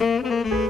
Música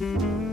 Música